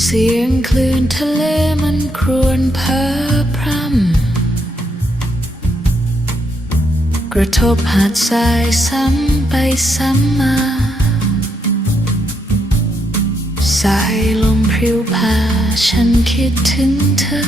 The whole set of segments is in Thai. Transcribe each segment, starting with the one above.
เสียงคลื่นทะเลมันครวญเพ้อพร่ำ กระทบหาดทรายซ้ำไปซ้ำมา สายลมพริ้วพาฉันคิดถึงเธอ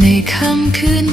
ในค่ำคืน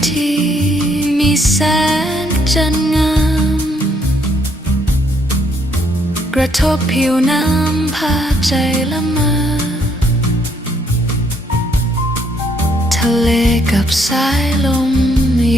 กระทบผิวน้ำพาใจละเมอทะเลกับสายลม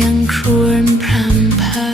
ยังครวญพรำเพอ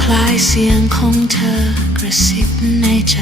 คล้ายเสียงของเธอกระซิบในใจ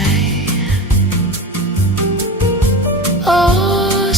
โอ้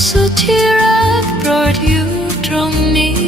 สุดที่รักโปรดอยู่ตรงนี้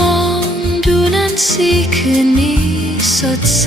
มองดูนั่นสิคืนนี้ สดใส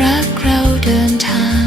รักเราเดินทาง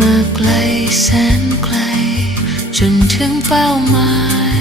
มาไกลแสนไกล จนถึงเป้าหมา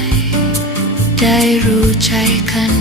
ย ได้รู้ใจกัน